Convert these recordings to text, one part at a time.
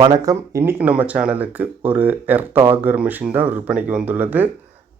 வணக்கம். இன்றைக்கி நம்ம சேனலுக்கு ஒரு எர்த் ஆகர் மிஷின் தான் விற்பனைக்கு வந்துள்ளது.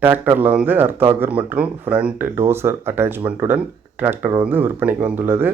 டிராக்டரில் வந்து எர்த் ஆகர் மற்றும் ஃப்ரண்ட் டோசர் அட்டாச்மெண்ட்டுடன் டிராக்டர் வந்து விற்பனைக்கு வந்துள்ளது.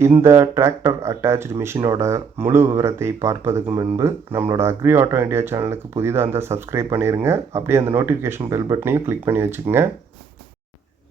இந்த டிராக்டர் அட்டாச்டு மிஷினோட முழு விவரத்தை பார்ப்பதுக்கு முன்பு நம்மளோட அக்ரி ஆட்டோ இந்தியா சேனலுக்கு புதிதாக இருந்தால் சப்ஸ்கிரைப் பண்ணிடுங்க அப்படியே அந்த நோட்டிஃபிகேஷன் பெல் பட்டனையும் கிளிக் பண்ணி வச்சுக்கோங்க.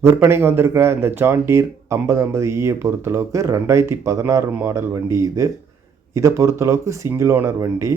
விற்பனைக்கு வந்திருக்கிற இந்த ஜான்டீர் ஐம்பது ஐம்பது இஏ பொறுத்தளவுக்கு ரெண்டாயிரத்தி பதினாறு மாடல் வண்டி இது. இதை பொறுத்தளவுக்கு சிங்கிள் ஓனர் வண்டி.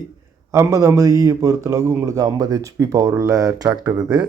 ஐம்பது ஐம்பது இஏ பொறுத்தளவுக்கு உங்களுக்கு ஐம்பது ஹெச்பி பவர் உள்ள டிராக்டர் இது.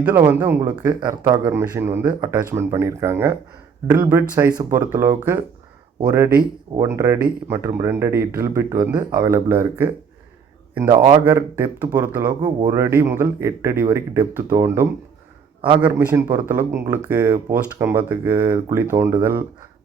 இதில் வந்து உங்களுக்கு எர்த்தாகர் மிஷின் வந்து அட்டாச்மெண்ட் பண்ணியிருக்காங்க. ட்ரில் பிட் சைஸை பொறுத்தளவுக்கு ஒரு அடி ஒன்றரை அடி மற்றும் ரெண்டு அடி ட்ரில் பிட் வந்து அவைலபிளாக இருக்குது இந்த ஆகர் டெப்த்து பொறுத்தளவுக்கு ஒரு அடி முதல் எட்டு அடி வரைக்கும் டெப்த்து தோண்டும். ஆகர் மிஷின் பொறுத்தளவுக்கு உங்களுக்கு போஸ்ட் கம்பத்துக்கு குழி தோண்டுதல்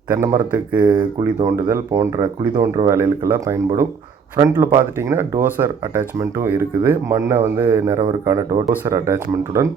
தென்னை மரத்துக்கு குழி தோண்டுதல் போன்ற குழி தோன்ற வேலைகளுக்கெல்லாம் பயன்படும். ஃப்ரண்ட்டில் பார்த்துட்டிங்கன்னா டோசர் அட்டாச்மெண்ட்டும் இருக்குது. மண்ணை வந்து நிறவருக்கான டோசர் அட்டாச்மெண்ட்டுடன்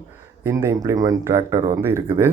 இந்த இம்ப்ளிமெண்ட் டிராக்டர் வந்து இருக்குது.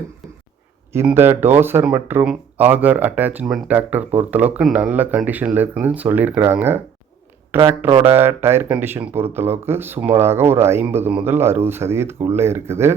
இந்த டோசர் மற்றும் ஆகர் அட்டாச்மெண்ட் டிராக்டர் பொறுத்தளவுக்கு நல்ல கண்டிஷனில் இருக்குதுன்னு சொல்லியிருக்கிறாங்க. டிராக்டரோட டயர் கண்டிஷன் பொறுத்தளவுக்கு சுமாராக ஒரு ஐம்பது முதல் அறுபது சதவீதத்துக்கு உள்ளே இருக்குது.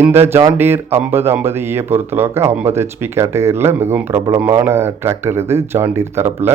இந்த ஜாண்டீர் ஐம்பது ஐம்பது இஏ பொறுத்தளவுக்கு ஐம்பது ஹெச்பி கேட்டகரியில் மிகவும் பிரபலமான டிராக்டர் இது ஜாண்டீர் தரப்பில்.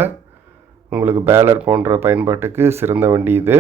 உங்களுக்கு பேலர் போன்ற பயன்பாட்டுக்கு சிறந்த வண்டி இது.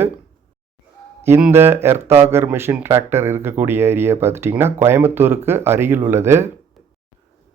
இந்த எர்த்தாகர் மிஷின் டிராக்டர் இருக்கக்கூடிய ஏரியா பார்த்துட்டிங்கன்னா கோயம்புத்தூருக்கு அருகில் உள்ளது.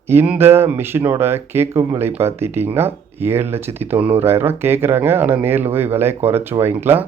இந்த மிஷினோட கேட்கும் விலை பார்த்துட்டிங்கன்னா ஏழு லட்சத்தி தொண்ணூறாயிரரூவா கேட்குறாங்க ஆனால் நேரில் போய் விலையை குறைச்சி வாங்கிக்கலாம்.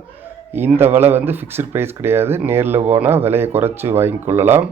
இந்த விலை வந்து ஃபிக்ஸ்டு ப்ரைஸ் கிடையாது. நேரில் போனால் விலையை குறைச்சி வாங்கிக்கொள்ளலாம்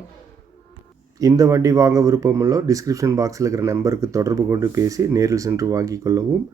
இந்த வண்டி வாங்க விருப்பமுள்ள டிஸ்கிரிப்ஷன் பாக்ஸில் இருக்கிற நம்பருக்கு தொடர்பு கொண்டு பேசி நேரில் சென்று வாங்கிக் கொள்ளவும்.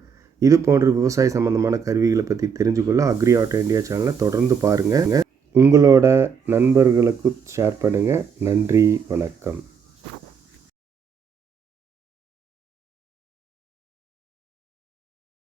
இது போன்ற விவசாய சம்பந்தமான கருவிகளை பற்றி தெரிஞ்சுக்கொள்ள அக்ரி ஆட்டோ இந்தியா சேனலை தொடர்ந்து பாருங்கள் உங்களோட நண்பர்களுக்கு ஷேர் பண்ணுங்கள் நன்றி வணக்கம்.